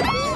Whee!